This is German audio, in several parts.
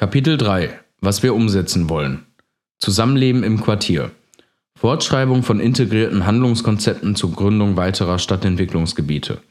Kapitel 3 Was wir umsetzen wollen. Zusammenleben im Quartier. Fortschreibung von integrierten Handlungskonzepten zur Gründung weiterer Stadtentwicklungsgebiete.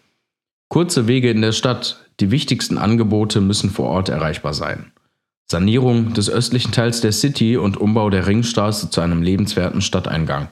Kurze Wege in der Stadt. Die wichtigsten Angebote müssen vor Ort erreichbar sein. Sanierung des östlichen Teils der City und Umbau der Ringstraße zu einem lebenswerten Stadteingang.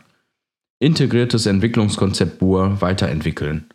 Integriertes Entwicklungskonzept Bur weiterentwickeln.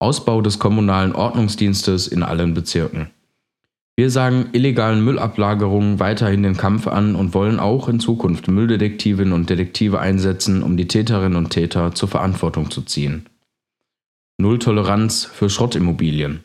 Ausbau des kommunalen Ordnungsdienstes in allen Bezirken. Wir sagen illegalen Müllablagerungen weiterhin den Kampf an und wollen auch in Zukunft Mülldetektivinnen und Detektive einsetzen, um die Täterinnen und Täter zur Verantwortung zu ziehen. Null Toleranz für Schrottimmobilien.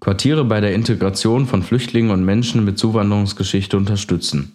Quartiere bei der Integration von Flüchtlingen und Menschen mit Zuwanderungsgeschichte unterstützen.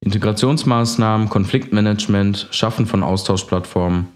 Integrationsmaßnahmen, Konfliktmanagement, Schaffen von Austauschplattformen,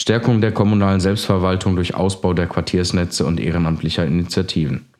Stärkung der kommunalen Selbstverwaltung durch Ausbau der Quartiersnetze und ehrenamtlicher Initiativen.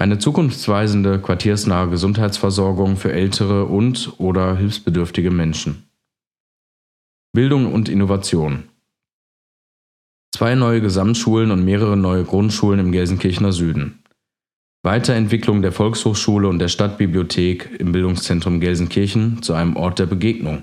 Eine zukunftsweisende quartiersnahe Gesundheitsversorgung für ältere und/oder hilfsbedürftige Menschen. Bildung und Innovation. Zwei neue Gesamtschulen und mehrere neue Grundschulen im Gelsenkirchener Süden. Weiterentwicklung der Volkshochschule und der Stadtbibliothek im Bildungszentrum Gelsenkirchen zu einem Ort der Begegnung.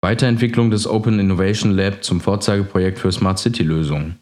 Weiterentwicklung des Open Innovation Lab zum Vorzeigeprojekt für Smart City Lösungen.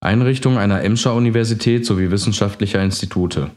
Einrichtung einer Emscher Universität sowie wissenschaftlicher Institute.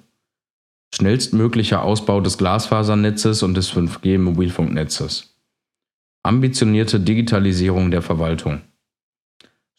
Schnellstmöglicher Ausbau des Glasfasernetzes und des 5G-Mobilfunknetzes. Ambitionierte Digitalisierung der Verwaltung.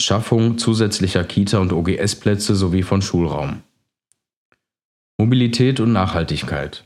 Schaffung zusätzlicher Kita- und OGS-Plätze sowie von Schulraum. Mobilität und Nachhaltigkeit.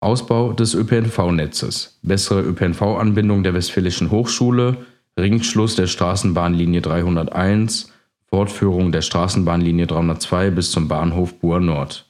Ausbau des ÖPNV-Netzes, bessere ÖPNV-Anbindung der Westfälischen Hochschule, Ringschluss der Straßenbahnlinie 301, Fortführung der Straßenbahnlinie 302 bis zum Bahnhof Buhr Nord.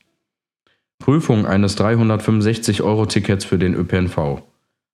Prüfung eines 365-Euro-Tickets für den ÖPNV.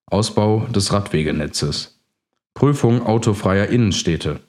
Ausbau des Radwegenetzes. Prüfung autofreier Innenstädte.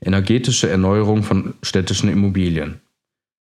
Energetische Erneuerung von städtischen Immobilien.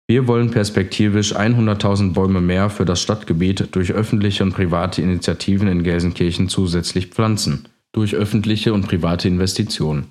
Wir wollen perspektivisch 100.000 Bäume mehr für das Stadtgebiet durch öffentliche und private Initiativen in Gelsenkirchen zusätzlich pflanzen, durch öffentliche und private Investitionen.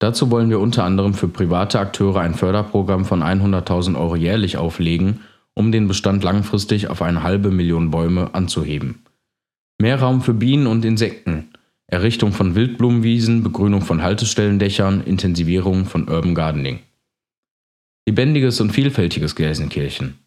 Dazu wollen wir unter anderem für private Akteure ein Förderprogramm von 100.000 Euro jährlich auflegen, um den Bestand langfristig auf eine halbe Million Bäume anzuheben. Mehr Raum für Bienen und Insekten, Errichtung von Wildblumenwiesen, Begrünung von Haltestellendächern, Intensivierung von Urban Gardening. Lebendiges und vielfältiges Gelsenkirchen.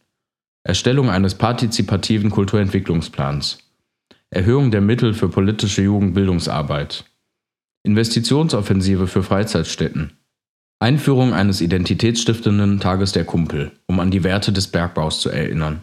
Erstellung eines partizipativen Kulturentwicklungsplans. Erhöhung der Mittel für politische Jugendbildungsarbeit. Investitionsoffensive für Freizeitstätten. Einführung eines identitätsstiftenden Tages der Kumpel, um an die Werte des Bergbaus zu erinnern.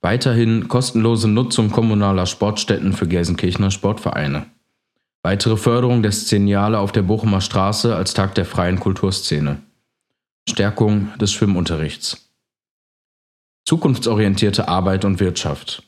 Weiterhin kostenlose Nutzung kommunaler Sportstätten für Gelsenkirchener Sportvereine. Weitere Förderung der Szeniale auf der Bochumer Straße als Tag der freien Kulturszene. Stärkung des Schwimmunterrichts. Zukunftsorientierte Arbeit und Wirtschaft.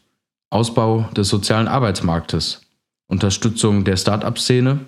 Ausbau des sozialen Arbeitsmarktes. Unterstützung der Start-up-Szene.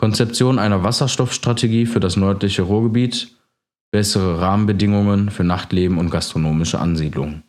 Konzeption einer Wasserstoffstrategie für das nördliche Ruhrgebiet. Bessere Rahmenbedingungen für Nachtleben und gastronomische Ansiedlungen.